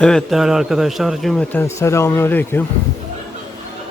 Evet değerli arkadaşlar cümleten selamünaleyküm.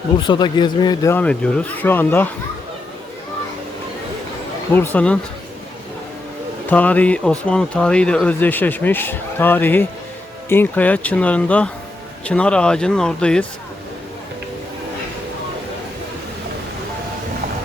Bursa'da gezmeye devam ediyoruz. Şu anda Bursa'nın tarihi Osmanlı tarihiyle özdeşleşmiş tarihi İnkaya Çınarı'nda çınar ağacının oradayız.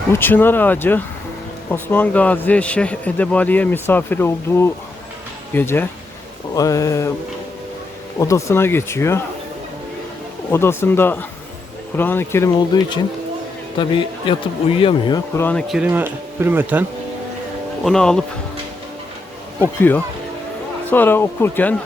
Bu çınar ağacı Osman Gazi Şeyh Edebali'ye misafir olduğu gece eee, odasına geçiyor. Odasında Kur'an-ı Kerim olduğu için tabi yatıp uyuyamıyor. Kur'an-ı Kerim'e hürmeten onu alıp okuyor. Sonra okurken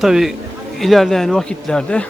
tabi ilerleyen vakitlerde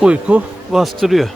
uyku bastırıyor.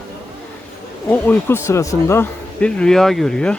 O uyku sırasında bir rüya görüyor.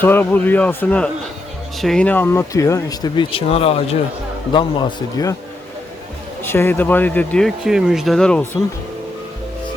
Sonra bu rüyasını şeyini anlatıyor. İşte bir çınar ağacından bahsediyor. Şeyh Edebali de diyor ki müjdeler olsun.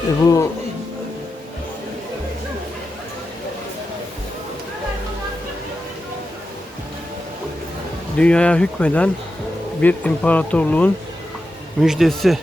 E bu dünyaya hükmeden bir imparatorluğun müjdesi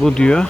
bu diyor.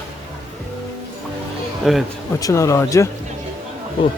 Evet, o çınar ağacı bu.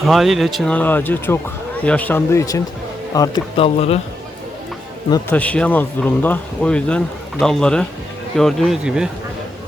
Haliyle çınar ağacı çok yaşlandığı için artık dallarını taşıyamaz durumda. O yüzden dalları gördüğünüz gibi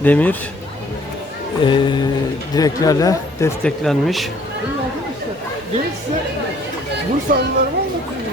demir eee, direklerle desteklenmiş. Bursa anılarımı anlatayım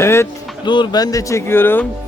Evet, dur ben de çekiyorum.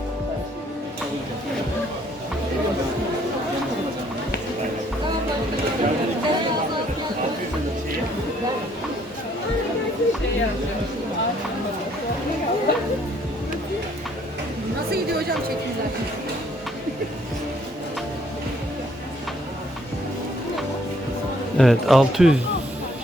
Evet, 600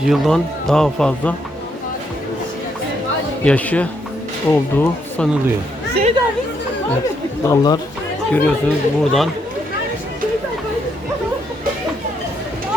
yıldan daha fazla yaşı olduğu sanılıyor. Evet, dallar görüyorsunuz buradan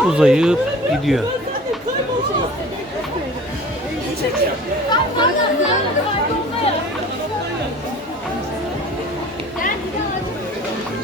uzayıp gidiyor.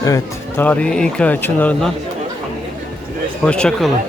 Evet, tarihi İnka çınarından hoşça kalın.